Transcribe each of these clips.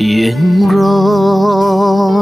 ยังรอ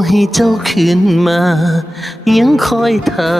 ให้เจ้าขึ้นมา ยังคอยท่า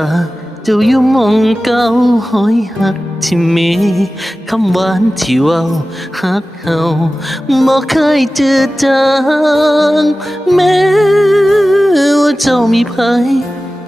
เจ้าอยู่มองเก่าหอยหักที่มีคำหวานที่เว้าหักเฮาบ่เคยเจอจางแม้ว่าเจ้ามีภัย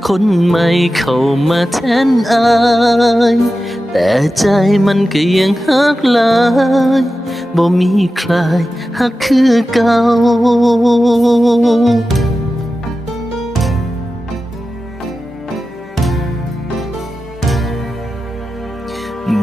คนใหม่เข้ามาแทนอาย แต่ใจมันก็ยังหักหลาย บ่มีใครหักคือเก่า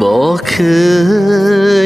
บ่เค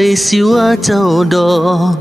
ยสิว่าเจ้าดอก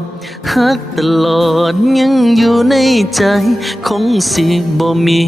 ฮักตลอดยังอยู่ในใจ คงสิบ่มี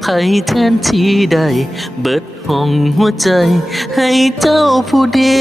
ไผแทนที่ใด เบิดห้องหัวใจ ให้เจ้าผู้เดี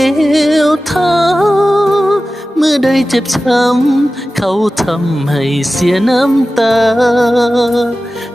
ยวเท่า เมื่อใดเจ็บช้ำเขาทำให้เสียน้ำตา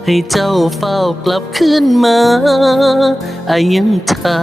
ให้เจ้าเฝ้ากลับขึ้นมาอายังท่า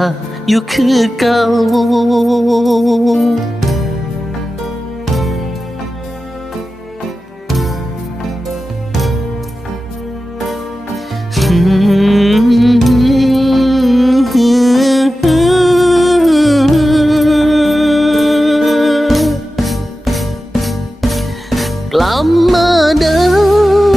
อยู่คือเก่า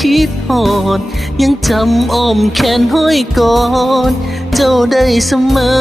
คิดหอด ยังจำอ้อมแขนห้อยกอดเจ้าได้เสมอ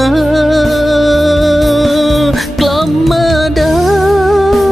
กลับมาเด้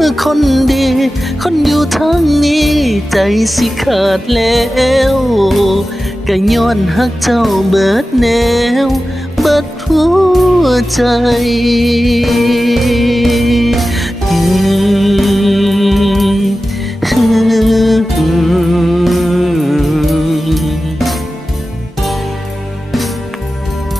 อคนดี คนอยู่ทางนี้ใจสิขาดแล้วก็ย้อนฮักเจ้าเบิดแนว เบิดหัวใจ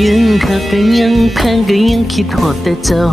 ยังคักก็ยังแพงก็ยังคิดหอดแต่เจ้า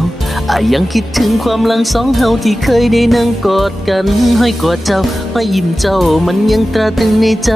อายังคิดถึงความหลังสองเฮาที่เคยได้นั่งกอดกันห้อยกอดเจ้าห้อยยิ้มเจ้ามันยังตราตรึงในใจ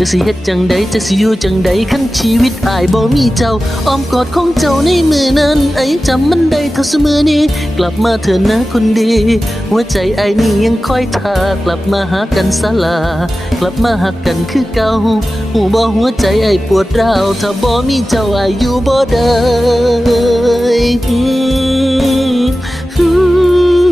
จะสิเฮ็ดจังใดจะสิอยู่จังใดคันชีวิตอายบ่มีเจ้าอ้อมกอดของเจ้าในมือนั้นไอ้จำมันได้เท่าเสมอนี้ กลับมาเถอะนะคนดี หัวใจไอ้นี่ยังคอยท่ากลับมาหากันสลา กลับมาหักกันคือเก่าหูบ่หัวใจไอ้ปวดร้าวถ้าบ่มีเจ้าไอ้ายอยู่บ่ได้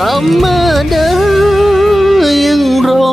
ลับมาเด้อยังรอ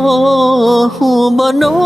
หูบ่โนอ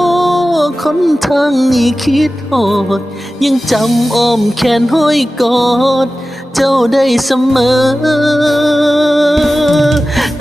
คนทางนี้คิดหอด ยังจำอ้อมแขนห้อยกอด เจ้าได้เสมอ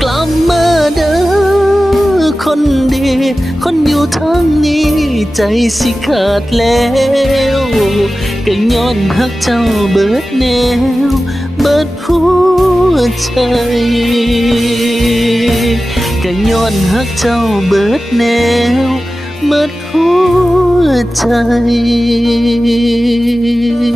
กลับมาเด้อคนดี คนอยู่ทางนี้ใจสิขาดแล้วก็ย้อนหักเจ้าเบิดแนว เบิดหัว ใจก็ย้อนหักเจ้าเบิดแนวเบิดหัวใจ